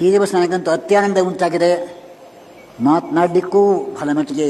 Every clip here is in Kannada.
ಈ ದಿವಸ ನನಗಂತೂ ಅತ್ಯಾನಂದ ಉಂಟಾಗಿದೆ. ಮಾತನಾಡಲಿಕ್ಕೂ ಬಹಳ ಮಟ್ಟಿಗೆ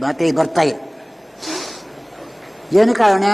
ಮಾತೇ ಬರ್ತಾ ಇದೆ ಏನು ಕಾರಣ?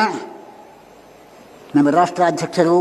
ನಮ್ಮ ರಾಷ್ಟ್ರಾಧ್ಯಕ್ಷರು,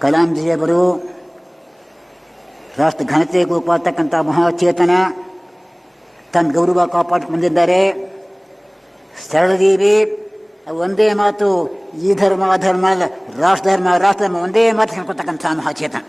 ಕಲಾಂಜಿಯವರು, ರಾಷ್ಟ್ರ ಘನತೆ ಕಾಪಾಡ್ತಕ್ಕಂಥ ಮಹಾಚೇತನ, ತನ್ನ ಗೌರವ ಕಾಪಾಡಿಕೊಂಡಿದ್ದಾರೆ. ಸರಳದೀವಿ, ಒಂದೇ ಮಾತು, ಈ ಧರ್ಮ ಆ ಧರ್ಮ ರಾಷ್ಟ್ರಧರ್ಮ ರಾಷ್ಟ್ರ ಧರ್ಮ ರಾಷ್ಟ್ರ ಧರ್ಮ, ಒಂದೇ ಮಾತು ಹೇಳ್ಕೊತಕ್ಕಂಥ ಮಹಾಚೇತನ.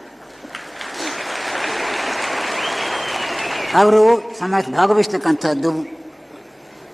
ಅವರು ಸಮಾಜ ಭಾಗವಹಿಸ್ತಕ್ಕಂಥದ್ದು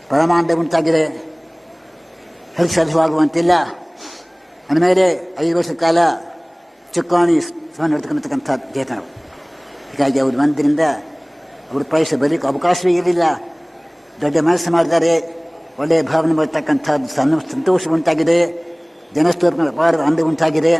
ಪರಮಾನಂದ ಉಂಟಾಗಿದೆ ಹೆಚ್ಚು ಸಾಧ್ಯವಾಗುವಂತಿಲ್ಲ. ಅಂದಮೇಲೆ ಐದು ವರ್ಷ ಕಾಲ ಚುಕ್ಕಾಣಿ ನಡೆದುಕೊಂಡಿರ್ತಕ್ಕಂಥ ಚೇತನರು ಹೀಗಾಗಿ ಅವರು ಬಂದ್ರಿಂದ ಅವರು ಪ್ರವೇಶ ಬರಲಿಕ್ಕೆ ಅವಕಾಶವೇ ಇರಲಿಲ್ಲ. ದೊಡ್ಡ ಮನಸ್ಸು ಮಾಡಿದ್ದಾರೆ. ಒಳ್ಳೆಯ ಭಾವನೆ ಬರ್ತಕ್ಕಂಥದ್ದು ಸಣ್ಣ ಸಂತೋಷ ಉಂಟಾಗಿದೆ. ಜನಸ್ತೋರ್ಪ ಅಪಾರ ಅಂದ ಉಂಟಾಗಿದೆ.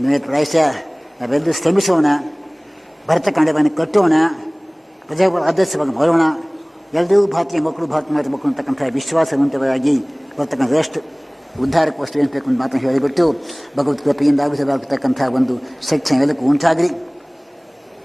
ನೀವು ಪ್ರಾಯಶಃ ನಾವೆಲ್ಲರೂ ಶ್ರಮಿಸೋಣ. ಭರತ ಕಂಡವನ್ನು ಕಟ್ಟೋಣ. ಪ್ರಜೆಗಳ ಆದರ್ಶವಾಗಿ ಮಾಡೋಣ ಎಲ್ಲರೂ ಭಾರತೀಯ ಮಕ್ಕಳು, ಭಾರತ ಮಾಡಬೇಕು ಅಂತಕ್ಕಂಥ ವಿಶ್ವಾಸವಂತವಾಗಿ ಬರ್ತಕ್ಕಂಥ ಎಷ್ಟು ಉದ್ಧಾರಕ್ಕೋಸ್ಕರ ಏನು ಏನ್ಬೇಕು ಅಂತ ಮಾತನ್ನು ಹೇಳಿಬಿಟ್ಟು ಭಗವತ್ ಕೃಪೆಯಿಂದ ಆಗಿಸಬೇಕಾಗ್ತಕ್ಕಂಥ ಒಂದು ಶಿಕ್ಷಣ ಎಲ್ಲಕ್ಕೂ ಉಂಟಾಗಲಿ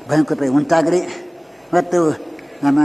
ಭಯಂಕೃಪೆ ಉಂಟಾಗಲಿ. ಮತ್ತು ನಮ್ಮ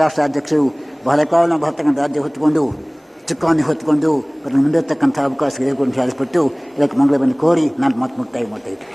ರಾಷ್ಟ್ರಾಧ್ಯಕ್ಷರು ಬಹಳ ಕಾಲ ನಾವು ಬರ್ತಕ್ಕಂಥ ರಾಜ್ಯ ಹೊತ್ತುಕೊಂಡು, ಚುಕ್ಕಾಣಿ ಹೊತ್ತುಕೊಂಡು ಅದನ್ನು ಮುಂದಿರ್ತಕ್ಕಂಥ ಅವಕಾಶ ಹೇಳಿಕೊಂಡು ಹೇಳಿಸ್ಬಿಟ್ಟು ಇದಕ್ಕೆ ಮಂಗಳವನ್ನು ಕೋರಿ ನಾನು ಮಾತು ಮುಕ್ತಾಯ ಮಾಡ್ತಾ ಇದ್ದೀನಿ